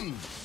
Don't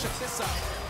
Check this.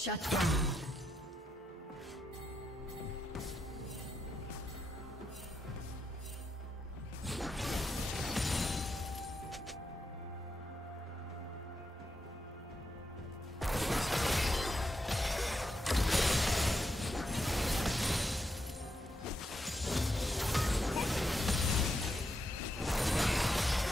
Shut down.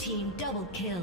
Team double kill.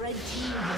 Red team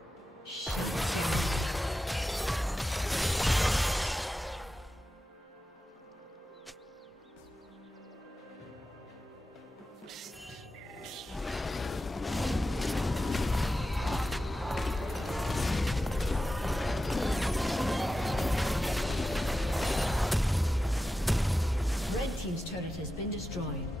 Been destroyed.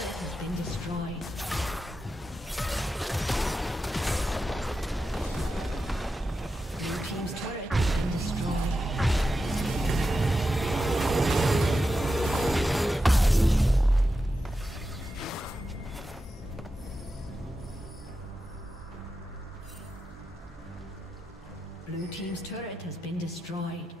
Destroyed.